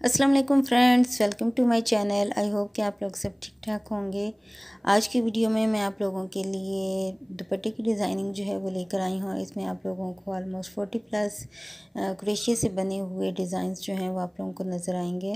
अस्सलाम वालेकुम friends welcome to my channel I hope कि आप लोग सब ठीक ठाक होंगे। आज की वीडियो में मैं आप लोगों के लिए दुपट्टे की डिज़ाइनिंग जो है वो लेकर आई हूँ। इसमें आप लोगों को ऑलमोस्ट फोर्टी प्लस क्रेशिया से बने हुए डिज़ाइंस जो हैं वो आप लोगों को नज़र आएँगे।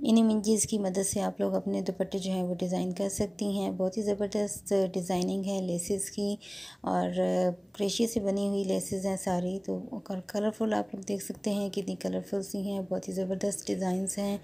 इन इमेजेस की मदद से आप लोग अपने दुपट्टे जो हैं वो डिज़ाइन कर सकती हैं। बहुत ही ज़बरदस्त डिज़ाइनिंग है लेसेस की और क्रेशी से बनी हुई लेसेस हैं सारी। तो और कलरफुल आप लोग देख सकते हैं कितनी कलरफुल सी हैं, बहुत ही ज़बरदस्त डिज़ाइंस हैं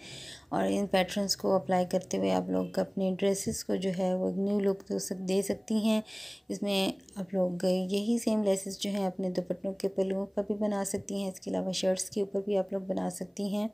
और इन पैटर्न्स को अप्लाई करते हुए आप लोग अपने ड्रेसेस को जो है वो न्यू लुक तो सक, दे सकती हैं। इसमें आप लोग यही सेम लेसेस जो हैं अपने दुपट्टों के पलुओं पर भी बना सकती हैं, इसके अलावा शर्ट्स के ऊपर भी आप लोग बना सकती हैं।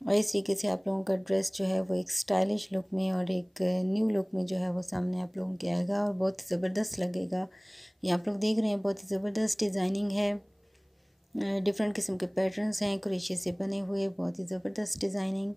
और इस तरीके से आप लोगों का ड्रेस जो है वो एक स्टाइलिश लुक में और एक न्यू लुक में जो है वो सामने आप लोगों के आएगा और बहुत ज़बरदस्त लगेगा। ये आप लोग देख रहे हैं, बहुत ही ज़बरदस्त डिज़ाइनिंग है। डिफरेंट किस्म के पैटर्न्स हैं क्रेशे से बने हुए, बहुत ही ज़बरदस्त डिज़ाइनिंग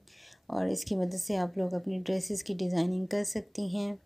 और इसकी मदद से आप लोग अपनी ड्रेसेस की डिज़ाइनिंग कर सकती हैं।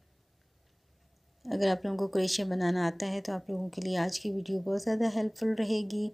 अगर आप लोगों को क्रेशिया बनाना आता है तो आप लोगों के लिए आज की वीडियो बहुत ज़्यादा हेल्पफुल रहेगी।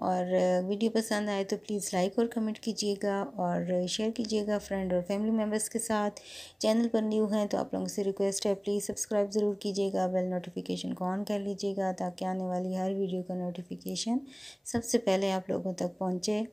और वीडियो पसंद आए तो प्लीज़ लाइक और कमेंट कीजिएगा और शेयर कीजिएगा फ्रेंड और फैमिली मेंबर्स के साथ। चैनल पर न्यू हैं तो आप लोगों से रिक्वेस्ट है प्लीज़ सब्सक्राइब ज़रूर कीजिएगा, बेल नोटिफिकेशन को ऑन कर लीजिएगा ताकि आने वाली हर वीडियो का नोटिफिकेशन सबसे पहले आप लोगों तक पहुँचे।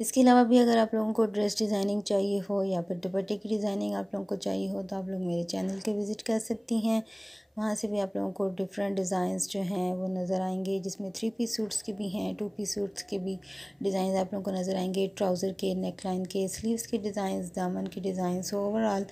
इसके अलावा भी अगर आप लोगों को ड्रेस डिज़ाइनिंग चाहिए हो या फिर दुपट्टे की डिज़ाइनिंग आप लोगों को चाहिए हो तो आप लोग मेरे चैनल के विज़िट कर सकती हैं। वहाँ से भी आप लोगों को डिफरेंट डिज़ाइंस जो हैं वो नज़र आएँगे, जिसमें थ्री पीस सूट्स के भी हैं, टू पीस सूट्स के भी डिज़ाइन आप लोगों को नज़र आएँगे। ट्राउज़र के नेक लाइन के, स्लीव्स के डिज़ाइंस, दामन के डिज़ाइंस ओवरऑल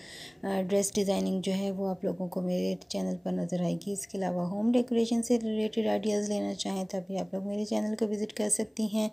ड्रेस डिज़ाइनिंग जो है वो आप लोगों को मेरे चैनल पर नज़र आएगी। इसके अलावा होम डेकोरेशन से रिलेटेड आइडियाज़ लेना चाहें तभी आप लोग मेरे चैनल को विज़िट कर सकती हैं।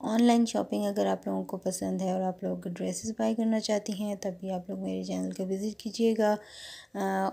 ऑनलाइन शॉपिंग अगर आप लोगों को पसंद है और आप लोग ड्रेसेस बाय करना चाहती हैं तब भी आप लोग मेरे चैनल को विज़िट कीजिएगा।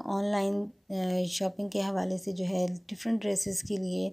ऑनलाइन शॉपिंग के हवाले से जो है डिफरेंट ड्रेसेस के लिए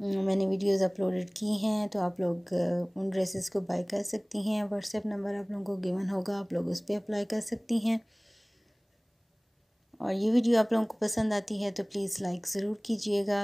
मैंने वीडियोस अपलोडेड की हैं तो आप लोग उन ड्रेसेस को बाय कर सकती हैं। व्हाट्सएप नंबर आप लोगों को गिवन होगा, आप लोग उस पर अप्लाई कर सकती हैं। और ये वीडियो आप लोगों को पसंद आती है तो प्लीज़ लाइक ज़रूर कीजिएगा।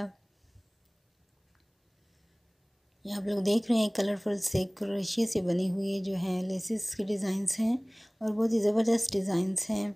ये आप लोग देख रहे हैं कलरफुल से क्रोशिया से बनी हुई जो हैं लेसिस के डिज़ाइंस हैं और बहुत ही ज़बरदस्त डिज़ाइंस हैं।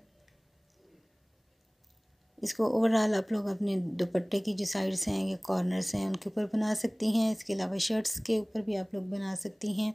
इसको ओवरऑल आप लोग अपने दुपट्टे की जो साइड्स हैं, या कॉर्नर्स हैं, उनके ऊपर बना सकती हैं। इसके अलावा शर्ट्स के ऊपर भी आप लोग बना सकती हैं।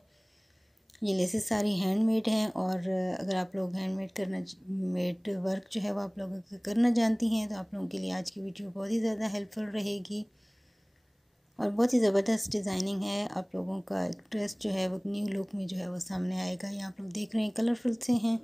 ये लेसेस सारी हैंडमेड हैं और अगर आप लोग हैंडमेड करना मेड वर्क जो है वो आप लोग करना जानती हैं तो आप लोगों के लिए आज की वीडियो बहुत ही ज़्यादा हेल्पफुल रहेगी। और बहुत ही ज़बरदस्त डिज़ाइनिंग है। आप लोगों का ड्रेस जो है वो न्यू लुक में जो है वो सामने आएगा। यहाँ आप लोग देख रहे हैं कलरफुल से हैं।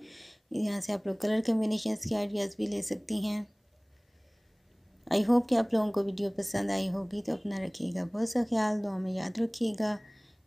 यहाँ से आप लोग कलर कम्बिनेशन के आइडियाज़ भी ले सकती हैं। आई होप कि आप लोगों को वीडियो पसंद आई होगी तो अपना रखिएगा बहुत सा ख्याल, दुआ में याद रखिएगा।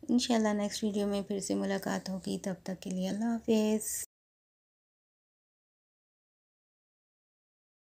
इन नेक्स्ट वीडियो में फिर से मुलाकात होगी। तब तक के लिए अल्लाह हाफिज़।